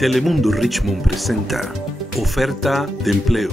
Telemundo Richmond presenta Oferta de empleo.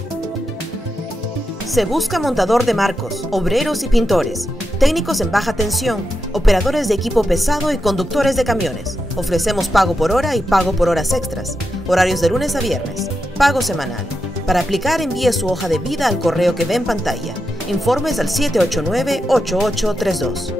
Se busca montador de marcos, obreros y pintores, técnicos en baja tensión, operadores de equipo pesado y conductores de camiones. Ofrecemos pago por hora y pago por horas extras. Horarios de lunes a viernes. Pago semanal. Para aplicar envíe su hoja de vida al correo que ve en pantalla. Informes al 789-8832.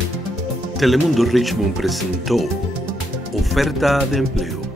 Telemundo Richmond presentó Oferta de empleo.